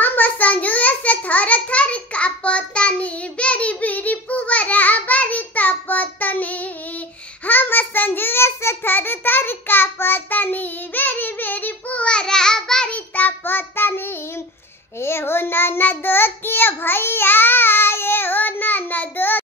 हम संजुए से थर थर कापतनी बेरी बेरी पुवरा बारी तपतनी हम संजुए से थर थर कापतनी बेरी बेरी पुवरा बारी तपतनी ए हो ननद की